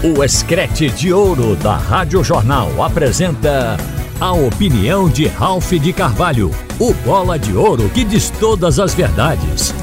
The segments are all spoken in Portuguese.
O Escrete de Ouro da Rádio Jornal apresenta a opinião de Ralph de Carvalho, o bola de ouro que diz todas as verdades.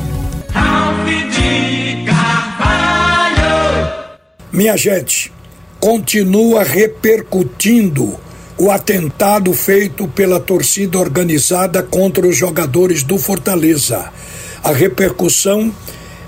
Ralph de Carvalho! Minha gente, continua repercutindo o atentado feito pela torcida organizada contra os jogadores do Fortaleza. A repercussão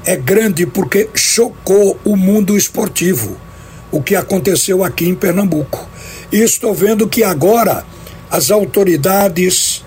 é grande porque chocou o mundo esportivo, o que aconteceu aqui em Pernambuco. E estou vendo que agora as autoridades,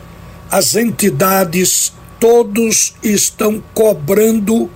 as entidades, todos estão cobrando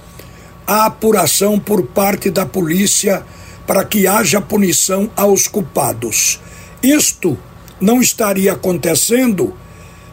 a apuração por parte da polícia para que haja punição aos culpados. Isto não estaria acontecendo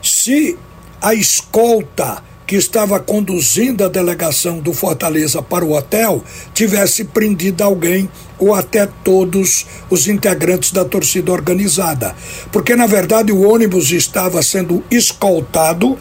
se a escolta que estava conduzindo a delegação do Fortaleza para o hotel tivesse prendido alguém ou até todos os integrantes da torcida organizada. Porque, na verdade, o ônibus estava sendo escoltado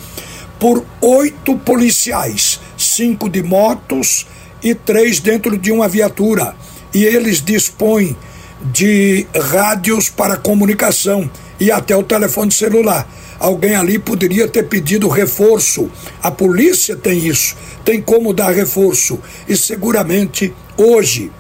por oito policiais, cinco de motos e três dentro de uma viatura. E eles dispõem de rádios para comunicação e até o telefone celular alguém ali poderia ter pedido reforço. A polícia tem isso, tem como dar reforço. E seguramente hoje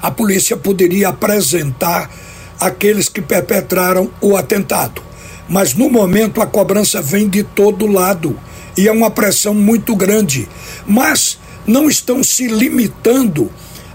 a polícia poderia apresentar aqueles que perpetraram o atentado. Mas no momento a cobrança vem de todo lado e é uma pressão muito grande. Mas não estão se limitando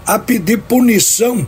a pedir punição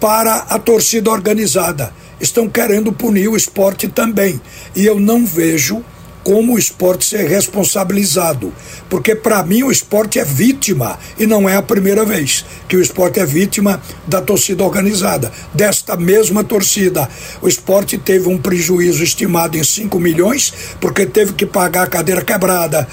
para a torcida organizada estão querendo punir o esporte também. E eu não vejo como o esporte ser responsabilizado. Porque, para mim, o esporte é vítima, e não é a primeira vez que o esporte é vítima da torcida organizada, desta mesma torcida. O esporte teve um prejuízo estimado em 5 milhões, porque teve que pagar cadeira quebrada,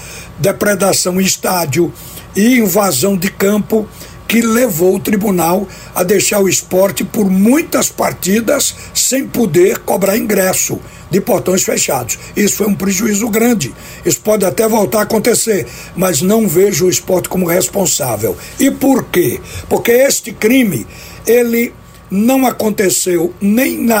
depredação em estádio e invasão de campo que levou o tribunal a deixar o esporte por muitas partidas sem poder cobrar ingresso de portões fechados. Isso foi um prejuízo grande. Isso pode até voltar a acontecer, mas não vejo o esporte como responsável. E por quê? Porque este crime, ele não aconteceu nem na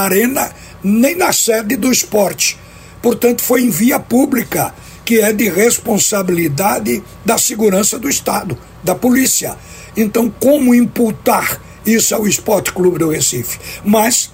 arena, nem na sede do esporte. Portanto, foi em via pública, que é de responsabilidade da segurança do Estado, da polícia. Então, como imputar isso ao Esporte Clube do Recife? Mas,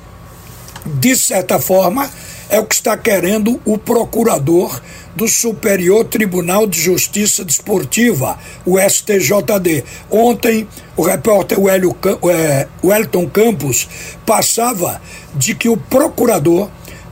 de certa forma, é o que está querendo o procurador do Superior Tribunal de Justiça Desportiva, o STJD. Ontem, o repórter é, Wellington Campos passava de que o procurador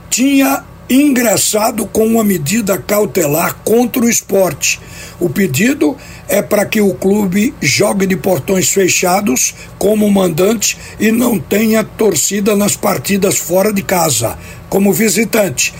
tinha ingressado com uma medida cautelar contra o esporte. O pedido é para que o clube jogue de portões fechados como mandante e não tenha torcida nas partidas fora de casa, como visitante.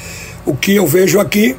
O que eu vejo aqui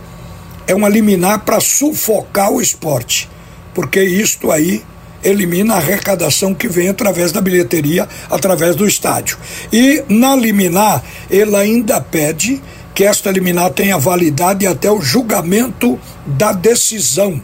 é uma liminar para sufocar o esporte, porque isto aí elimina a arrecadação que vem através da bilheteria, através do estádio. E na liminar, ele ainda pede que esta liminar tenha validade até o julgamento da decisão.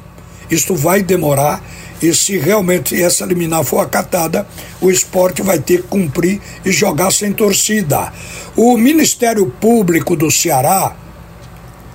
Isto vai demorar e se realmente essa liminar for acatada, o esporte vai ter que cumprir e jogar sem torcida. O Ministério Público do Ceará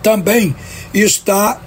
também está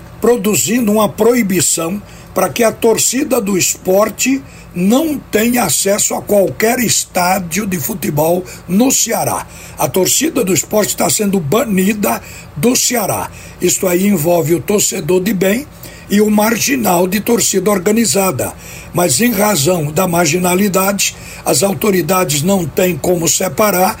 produzindo uma proibição para que a torcida do esporte não tem acesso a qualquer estádio de futebol no Ceará. A torcida do esporte está sendo banida do Ceará. Isto aí envolve o torcedor de bem e o marginal de torcida organizada. Mas, em razão da marginalidade, as autoridades não têm como separar,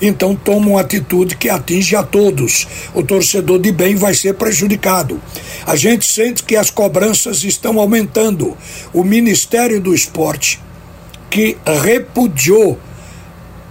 então tomam atitude que atinge a todos. O torcedor de bem vai ser prejudicado. A gente sente que as cobranças estão aumentando. O Ministério do Esporte, que repudiou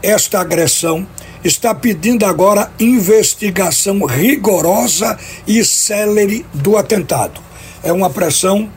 esta agressão, está pedindo agora investigação rigorosa e célere do atentado é uma pressão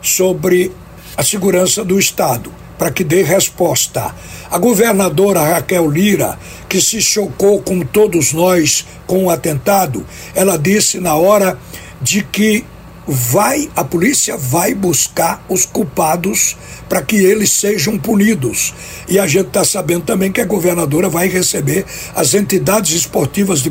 sobre a segurança do Estado para que dê resposta. A governadora Raquel Lira, que se chocou com todos nós com o atentado, ela disse na hora de que vai a polícia vai buscar os culpados para que eles sejam punidos. E a gente está sabendo também que a governadora vai receber as entidades esportivas de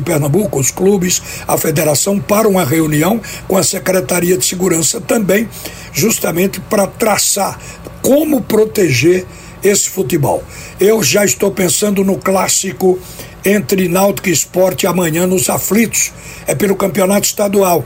Pernambuco, os clubes, a federação, para uma reunião com a Secretaria de Segurança também, justamente para traçar como proteger esse futebol. Eu já estou pensando no clássico entre Náutico e Esporte amanhã nos aflitos. É pelo campeonato estadual.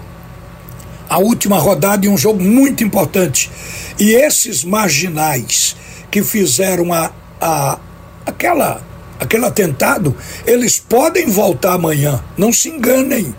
A última rodada e um jogo muito importante. E esses marginais que fizeram a, a aquela aquele atentado, eles podem voltar amanhã. Não se enganem.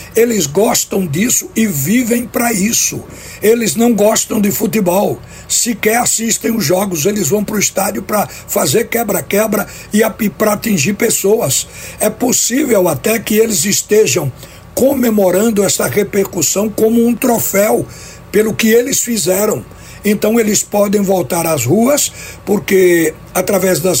Eles gostam disso e vivem para isso. Eles não gostam de futebol, sequer assistem os jogos, eles vão para o estádio para fazer quebra-quebra e para atingir pessoas. É possível até que eles estejam comemorando essa repercussão como um troféu pelo que eles fizeram. Então eles podem voltar às ruas, porque através das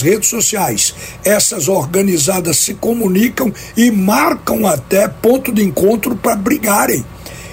redes sociais, essas organizadas se comunicam e marcam até ponto de encontro para brigarem.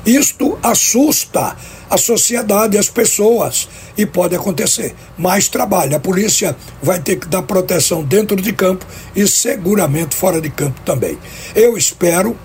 Isto assusta a sociedade, as pessoas, e pode acontecer. Mais trabalho. A polícia vai ter que dar proteção dentro de campo e seguramente fora de campo também. Eu espero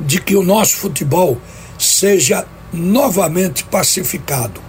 de que o nosso futebol seja novamente pacificado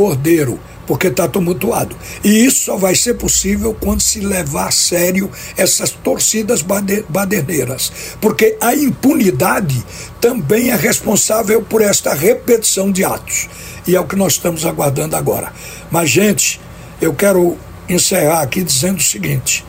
ordeiro, porque está tumultuado. E isso só vai ser possível quando se levar a sério essas torcidas baderneiras, porque a impunidade também é responsável por esta repetição de atos. E é o que nós estamos aguardando agora. Mas, gente, eu quero encerrar aqui dizendo o seguinte: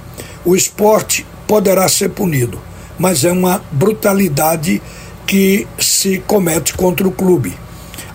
o esporte poderá ser punido, mas é uma brutalidade que se comete contra o clube.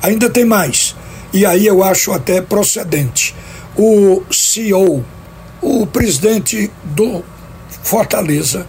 Ainda tem mais e aí eu acho até procedente. O CEO, o presidente do Fortaleza,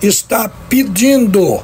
está pedindo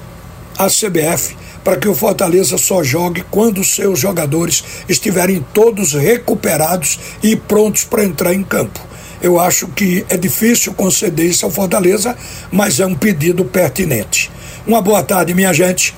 à CBF para que o Fortaleza só jogue quando seus jogadores estiverem todos recuperados e prontos para entrar em campo. Eu acho que é difícil conceder isso ao Fortaleza, mas é um pedido pertinente. Uma boa tarde, minha gente.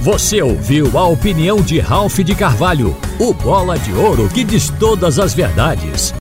Você ouviu a opinião de Ralph de Carvalho, o bola de ouro que diz todas as verdades.